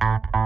Bye.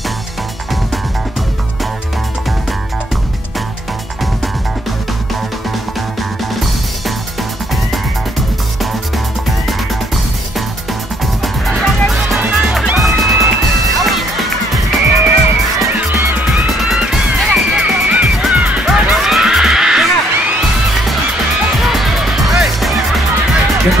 Aku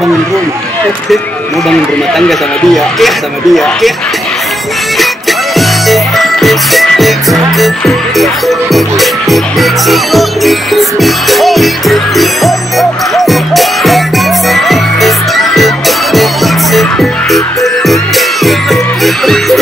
bangun rumah. Mau bangun rumah tangga sama dia, sama dia.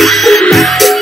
Thank.